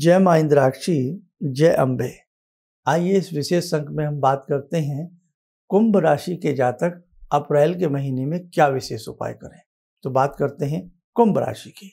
जय माँ इंद्राक्षी, जय अम्बे आइए इस विशेष अंक में हम बात करते हैं, कुंभ राशि के जातक अप्रैल के महीने में क्या विशेष उपाय करें? तो बात करते हैं कुंभ राशि की।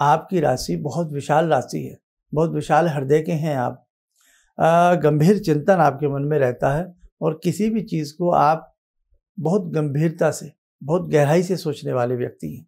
आपकी राशि बहुत विशाल राशि है, बहुत विशाल हृदय के हैं आप। गंभीर चिंतन आपके मन में रहता है और किसी भी चीज़ को आप बहुत गंभीरता से, बहुत गहराई से सोचने वाले व्यक्ति हैं।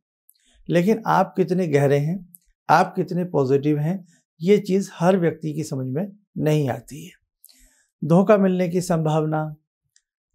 लेकिन आप कितने गहरे हैं, आप कितने पॉजिटिव हैं, ये चीज़ हर व्यक्ति की समझ में नहीं आती है। धोखा मिलने की संभावना,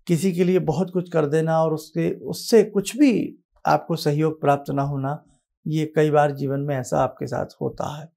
किसी के लिए बहुत कुछ कर देना और उसके, उससे कुछ भी आपको सहयोग प्राप्त ना होना, ये कई बार जीवन में ऐसा आपके साथ होता है।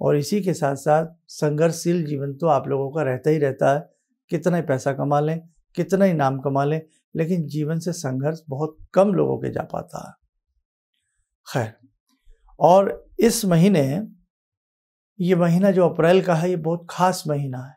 और इसी के साथ साथ संघर्षशील जीवन तो आप लोगों का रहता ही रहता है, कितना ही पैसा कमा लें, कितना ही नाम कमा लें, लेकिन जीवन से संघर्ष बहुत कम लोगों के जा पाता है। खैर, और इस महीने, ये महीना जो अप्रैल का है, ये बहुत खास महीना है।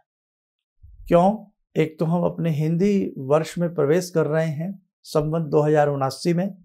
क्यों? एक तो हम अपने हिंदी वर्ष में प्रवेश कर रहे हैं संबंध दो हज़ार उनासी में,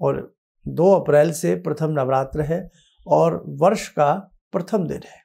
और 2 अप्रैल से प्रथम नवरात्र है, और वर्ष का प्रथम दिन है।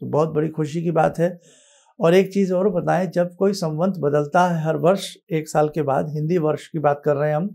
तो बहुत बड़ी खुशी की बात है। और एक चीज़ और बताएँ, जब कोई संवंत बदलता है, हर वर्ष, एक साल के बाद, हिंदी वर्ष की बात कर रहे हैं हम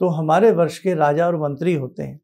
तो हमारे वर्ष के राजा और मंत्री होते हैं।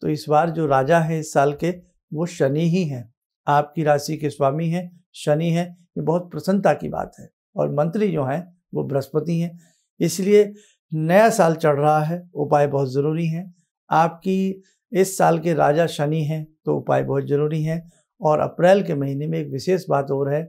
तो इस बार जो राजा है इस साल के, वो शनि ही हैं। आपकी राशि के स्वामी हैं, शनि हैं, ये बहुत प्रसन्नता की बात है। और मंत्री जो हैं, वो बृहस्पति हैं। इसलिए नया साल चढ़ रहा है, उपाय बहुत ज़रूरी हैं। आपकी इस साल के राजा शनि हैं तो उपाय बहुत ज़रूरी हैं। और अप्रैल के महीने में एक विशेष बात और है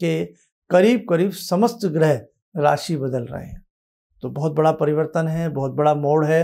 कि करीब करीब समस्त ग्रह राशि बदल रहे हैं। तो बहुत बड़ा परिवर्तन है, बहुत बड़ा मोड़ है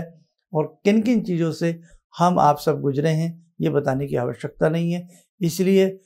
और किन किन चीज़ों से हम आप सब गुजरे हैं, ये बताने की आवश्यकता नहीं है। इसलिए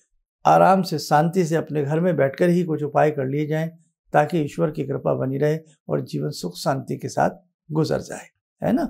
आराम से, शांति से अपने घर में बैठकर ही कुछ उपाय कर लिए जाएँ ताकि ईश्वर की कृपा बनी रहे और जीवन सुख शांति के साथ गुजर जाए, है ना?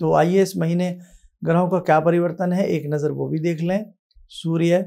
तो आइए इस महीने ग्रहों का क्या परिवर्तन है, एक नज़र वो भी देख लें। सूर्य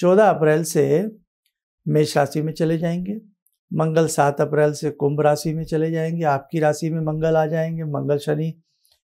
चौदह अप्रैल से मेष राशि में चले जाएँगे। मंगल सात अप्रैल से कुंभ राशि में चले जाएँगे, आपकी राशि में मंगल आ जाएँगे, मंगल शनि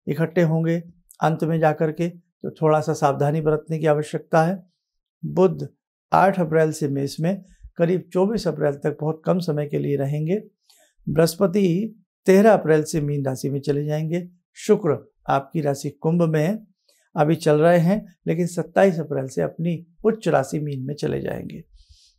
इकट्ठे होंगे अंत में जाकर के तो थोड़ा सा सावधानी बरतने की आवश्यकता है। बुद्ध आठ अप्रैल से मेष में, करीब चौबीस अप्रैल तक बहुत कम समय के लिए रहेंगे। बृहस्पति तेरह अप्रैल से मीन राशि में चले जाएँगे। शुक्र आपकी राशि कुंभ में अभी चल रहे हैं, लेकिन 27 अप्रैल से अपनी उच्च राशि मीन में चले जाएँगे।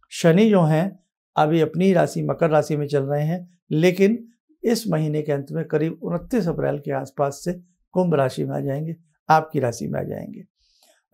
शनि जो हैं अभी अपनी राशि मकर राशि में चल रहे हैं, लेकिन इस महीने के अंत में करीब उनतीस अप्रैल के आसपास से कुंभ राशि में आ जाएँगे, आपकी राशि में आ जाएँगे।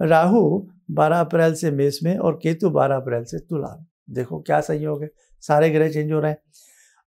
राहु 12 अप्रैल से मेष में और केतु 12 अप्रैल से तुला। देखो क्या संयोग है, सारे ग्रह चेंज हो रहे हैं।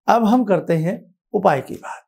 अब हम करते हैं उपाय की बात।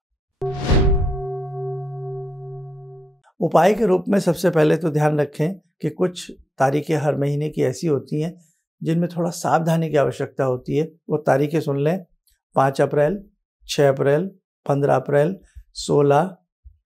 उपाय के रूप में सबसे पहले तो ध्यान रखें कि कुछ तारीखें हर महीने की ऐसी होती हैं जिनमें थोड़ा सावधानी की आवश्यकता होती है, वो तारीखें सुन लें। पाँच अप्रैल छः अप्रैल, पंद्रह अप्रैल, सोलह,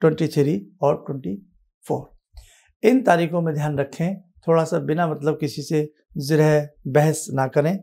ट्वेंटी थ्री और ट्वेंटी फोर। इन तारीखों में ध्यान रखें, थोड़ा सा बिना मतलब किसी से ज़रह, बहस ना करें।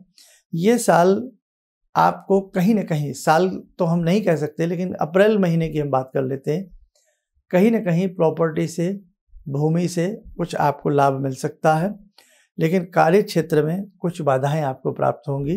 ये साल आपको कहीं ना कहीं, साल तो हम नहीं कह सकते, लेकिन अप्रैल महीने की हम बात कर लेते हैं, कहीं ना कहीं प्रॉपर्टी से, भूमि से कुछ आपको लाभ मिल सकता है। लेकिन कार्य क्षेत्र में कुछ बाधाएँ आपको प्राप्त होंगी।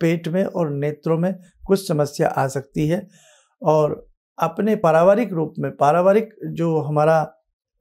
पेट में और नेत्रों में कुछ समस्या आ सकती है और अपने पारिवारिक रूप में, पारिवारिक जो हमारा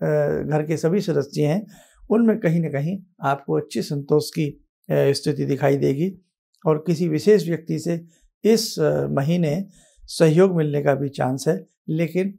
घर के सभी सदस्य हैं, उनमें कहीं ना कहीं आपको अच्छी संतोष की स्थिति दिखाई देगी और किसी विशेष व्यक्ति से इस महीने सहयोग मिलने का भी चांस है, लेकिन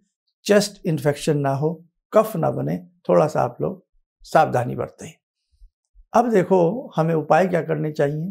चेस्ट इन्फेक्शन ना हो, कफ ना बने, थोड़ा सा आप लोग सावधानी बरतें। अब देखो हमें उपाय क्या करने चाहिए?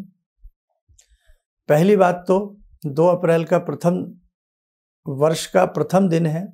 पहली बात तो 2 अप्रैल का प्रथम वर्ष का प्रथम दिन है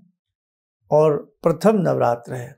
और प्रथम नवरात्र है।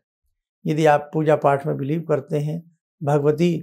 यदि आप पूजा पाठ में बिलीव करते हैं, भगवती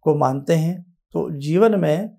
को मानते हैं तो जीवन में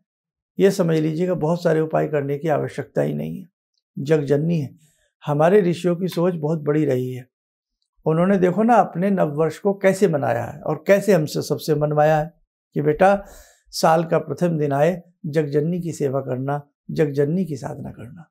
ये समझ लीजिएगा बहुत सारे उपाय करने की आवश्यकता ही नहीं है। जगजननी है। हमारे ऋषियों की सोच बहुत बड़ी रही है। उन्होंने देखो ना, अपने नववर्ष को कैसे मनाया है और कैसे हमसे सबसे मनवाया है कि बेटा, साल का प्रथम दिन आए, जगजननी की सेवा करना, जगजननी की साधना करना।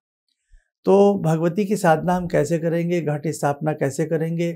तो भगवती की साधना हम कैसे करेंगे? घट स्थापना कैसे करेंगे?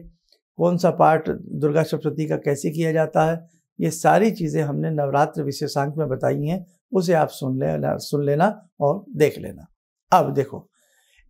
कौन सा पाठ दुर्गा सप्तती का कैसे किया जाता है? ये सारी चीज़ें हमने नवरात्र विशेषांक में बताई हैं, उसे आप सुन लेना सुन लेना और देख लेना। अब देखो,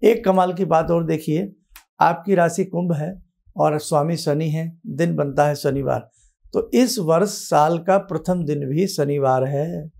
एक कमाल की बात और देखिए, आपकी राशि कुंभ है और स्वामी शनि है, दिन बनता है शनिवार। तो इस वर्ष साल का प्रथम दिन भी शनिवार है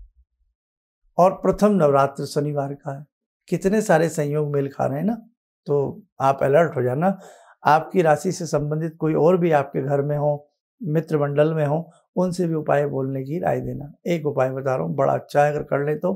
और प्रथम नवरात्र शनिवार का है। कितने सारे संयोग मेल खा रहे हैं ना? तो आप अलर्ट हो जाना। आपकी राशि से संबंधित कोई और भी आपके घर में हो मित्र मंडल में हो, उनसे भी उपाय बोलने की राय देना। एक उपाय बता रहा हूँ, बड़ा अच्छा है, अगर कर ले तो।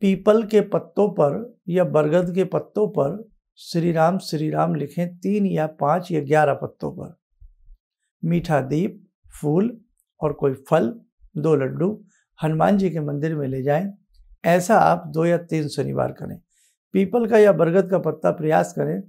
पीपल के पत्तों पर या बरगद के पत्तों पर श्री राम श्री राम लिखें तीन या पाँच या ग्यारह पत्तों पर। मीठा दीप, फूल और कोई फल, दो लड्डू, हनुमान जी के मंदिर में ले जाएँ। ऐसा आप दो या तीन शनिवार करें। पीपल का या बरगद का पत्ता प्रयास करें।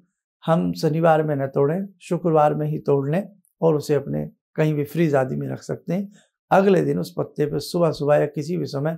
हम शनिवार में न तोड़ें, शुक्रवार में ही तोड़ लें और उसे अपने कहीं भी फ्रीज आदि में रख सकते हैं। अगले दिन उस पत्ते पर सुबह सुबह या किसी भी समय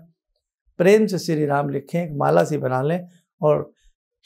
प्रेम से श्री राम लिखें, एक माला सी बना लें और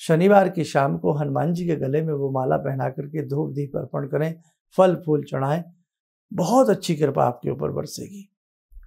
शनिवार की शाम को हनुमान जी के गले में वो माला पहना करके धूप दीप अर्पण करें, फल फूल चढ़ाएँ, बहुत अच्छी कृपा आपके ऊपर बरसेगी।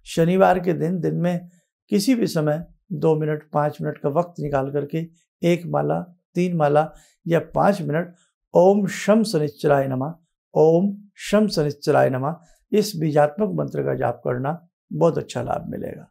शनिवार के दिन दिन में किसी भी समय दो मिनट, पाँच मिनट का वक्त निकाल करके एक माला, तीन माला या पाँच मिनट, ओम शम शनिश्चराय नमा, ओम शम शनिश्चराय नमा, इस बीजात्मक मंत्र का जाप करना बहुत अच्छा लाभ मिलेगा।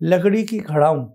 लकड़ी की खड़ाऊं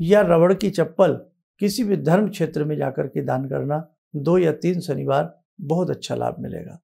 या रबड़ की चप्पल किसी भी धर्म क्षेत्र में जाकर के दान करना दो या तीन शनिवार बहुत अच्छा लाभ मिलेगा।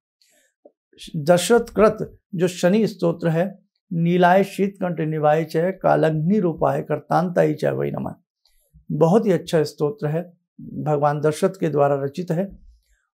दशरथ कृत जो शनि स्तोत्र है, नीलाय शीतकंठ निवाय चय कालग्नि रूपाय करतांता चय वही नमा। बहुत ही अच्छा स्तोत्र है, भगवान दशरथ के द्वारा रचित है,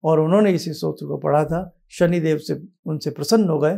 और उन्होंने इसी स्तोत्र को पढ़ा था, शनिदेव से उनसे प्रसन्न हो गए।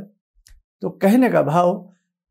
तो कहने का भाव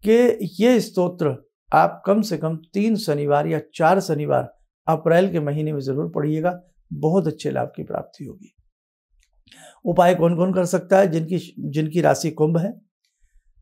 कि ये स्तोत्र आप कम से कम तीन शनिवार या चार शनिवार अप्रैल के महीने में ज़रूर पढ़िएगा। बहुत अच्छे लाभ की प्राप्ति होगी। उपाय कौन कौन कर सकता है? जिनकी जिनकी राशि कुंभ है,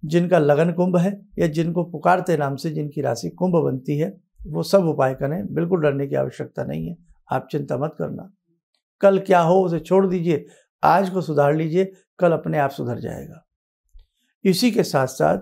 जिनका लगन कुंभ है, या जिनको पुकारते नाम से जिनकी राशि कुंभ बनती है, वो सब उपाय करें। बिल्कुल डरने की आवश्यकता नहीं है। आप चिंता मत करना। कल क्या हो उसे छोड़ दीजिए। आज को सुधार लीजिए। कल अपने आप सुधर जाएगा। इसी के साथ साथ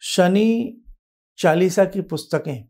शनि चालीसा की पुस्तकें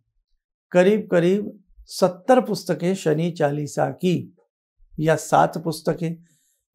करीब करीब सत्तर पुस्तकें शनि चालीसा की या सात पुस्तकें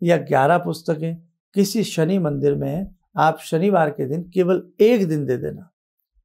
या ग्यारह पुस्तकें किसी शनि मंदिर में आप शनिवार के दिन केवल एक दिन दे देना।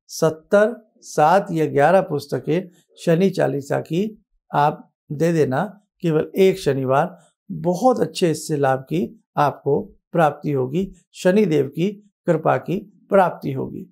सत्तर सात या ग्यारह पुस्तकें शनि चालीसा की आप दे देना केवल एक शनिवार। बहुत अच्छे इससे लाभ की आपको प्राप्ति होगी शनिदेव की कृपा की प्राप्ति होगी।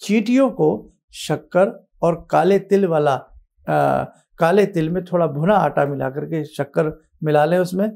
चीटियों को शक्कर और काले तिल वाला आ, काले तिल में थोड़ा भुना आटा मिला करके शक्कर मिला लें उसमें,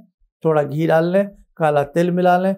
थोड़ा घी डाल लें, काला तिल मिला लें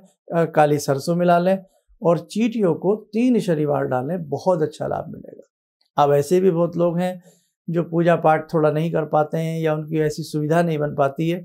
काली सरसों मिला लें और चीटियों को तीन शनिवार डालें बहुत अच्छा लाभ मिलेगा। अब ऐसे भी बहुत लोग हैं जो पूजा पाठ थोड़ा नहीं कर पाते हैं या उनकी ऐसी सुविधा नहीं बन पाती है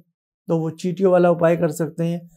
तो वो चीटियों वाला उपाय कर सकते हैं।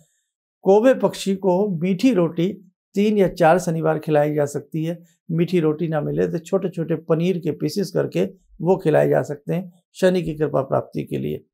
कोबे पक्षी को मीठी रोटी तीन या चार शनिवार खिलाई जा सकती है। मीठी रोटी ना मिले तो छोटे छोटे पनीर के पीसेस करके वो खिलाए जा सकते हैं। शनि की कृपा प्राप्ति के लिए।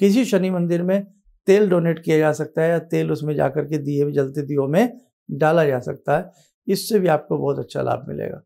किसी शनि मंदिर में तेल डोनेट किया जा सकता है या तेल उसमें जाकर के दिए जलते दियो में डाला जा सकता है। इससे भी आपको बहुत अच्छा लाभ मिलेगा।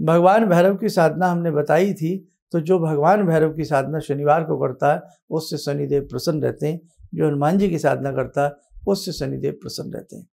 भगवान भैरव की साधना हमने बताई थी तो जो भगवान भैरव की साधना शनिवार को करता है, उससे शनिदेव प्रसन्न रहते हैं। जो हनुमान जी की साधना करता है, उससे शनिदेव प्रसन्न रहते हैं।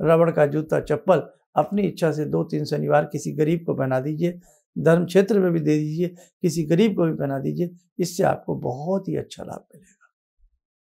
रबड़ का जूता, चप्पल, अपनी इच्छा से दो तीन शनिवार किसी गरीब को पहना दीजिए। धर्म क्षेत्र में भी दे दीजिए, किसी गरीब को भी पहना दीजिए, इससे आपको बहुत ही अच्छा लाभ मिलेगा।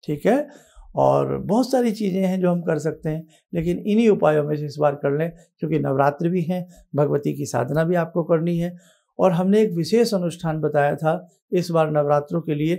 ठीक है? और बहुत सारी चीज़ें हैं जो हम कर सकते हैं, लेकिन इन्हीं उपायों में से इस बार कर लें, क्योंकि नवरात्र भी हैं, भगवती की साधना भी आपको करनी है। और हमने एक विशेष अनुष्ठान बताया था इस बार नवरात्रों के लिए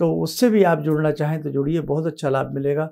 तो उससे भी आप जुड़ना चाहें तो जुड़िए, बहुत अच्छा लाभ मिलेगा।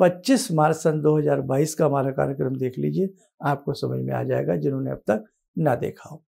25 मार्च सन 2022 का हमारा कार्यक्रम देख लीजिए, आपको समझ में आ जाएगा, जिन्होंने अब तक ना देखा हो।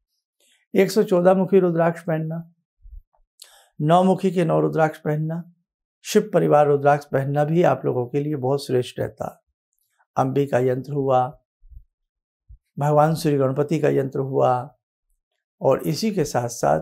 114 मुखी रुद्राक्ष पहनना, नौ मुखी के नौ रुद्राक्ष पहनना, शिव परिवार रुद्राक्ष पहनना भी आप लोगों के लिए बहुत श्रेष्ठ रहता। अंबी का यंत्र हुआ, भगवान श्री गणपति का यंत्र हुआ, और इसी के साथ साथ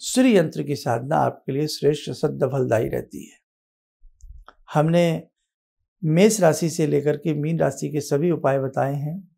श्री यंत्र की साधना आपके लिए श्रेष्ठ सद्ध फलदायी रहती है। हमने मेष राशि से लेकर के मीन राशि के सभी उपाय बताए हैं।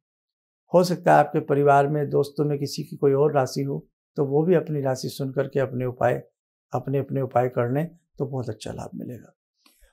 हो सकता है आपके परिवार में, दोस्तों में किसी की कोई और राशि हो तो वो भी अपनी राशि सुन करके अपने उपाय, अपने अपने उपाय कर लें तो बहुत अच्छा लाभ मिलेगा।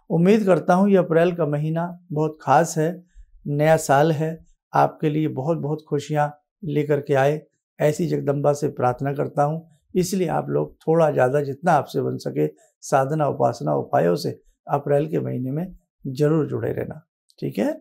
उम्मीद करता हूँ ये अप्रैल का महीना बहुत खास है, नया साल है, आपके लिए बहुत बहुत खुशियाँ लेकर के आए, ऐसी जगदम्बा से प्रार्थना करता हूँ, इसलिए आप लोग थोड़ा ज़्यादा जितना आपसे बन सके साधना, उपासना, उपायों से अप्रैल के महीने में ज़रूर जुड़े रहना, ठीक है?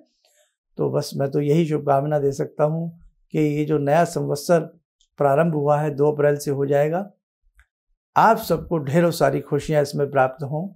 तो बस मैं तो यही शुभकामना दे सकता हूँ कि ये जो नया संवत्सर प्रारंभ हुआ है दो अप्रैल से हो जाएगा। आप सबको ढेरों सारी खुशियाँ इसमें प्राप्त हों।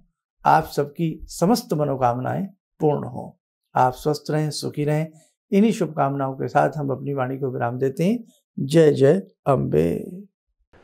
आप सबकी समस्त मनोकामनाएँ पूर्ण हों। आप स्वस्थ रहें सुखी रहें। इन्हीं शुभकामनाओं के साथ हम अपनी वाणी को विराम देते हैं। जय जय अम्बे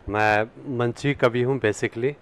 मैं मंची कवि हूँ बेसिकली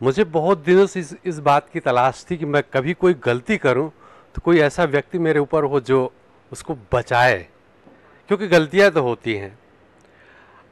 मुझे बहुत दिनों से इस, इस बात की तलाश थी कि मैं कभी कोई गलती करूँ तो कोई ऐसा व्यक्ति मेरे ऊपर हो जो उसको बचाए, क्योंकि गलतियाँ तो होती हैं।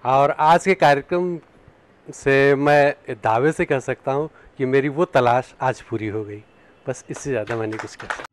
और आज के कार्यक्रम से मैं दावे से कह सकता हूँ कि मेरी वो तलाश आज पूरी हो गई। बस इससे ज़्यादा मैंने कुछ कहा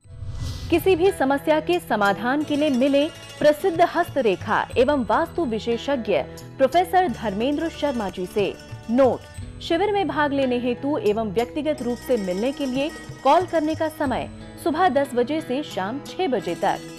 किसी भी समस्या के समाधान के लिए मिले प्रसिद्ध हस्तरेखा एवं वास्तु विशेषज्ञ प्रोफेसर धर्मेंद्र शर्मा जी से नोट। शिविर में भाग लेने हेतु एवं व्यक्तिगत रूप से मिलने के लिए कॉल करने का समय सुबह 10 बजे से शाम 6 बजे तक।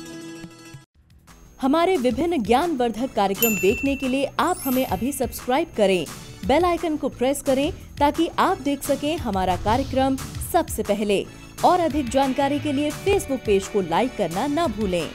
हमारे विभिन्न ज्ञानवर्धक कार्यक्रम देखने के लिए आप हमें अभी सब्सक्राइब करें, बेल आइकन को प्रेस करें ताकि आप देख सकें हमारा कार्यक्रम सबसे पहले। और अधिक जानकारी के लिए फेसबुक पेज को लाइक करना न भूलें।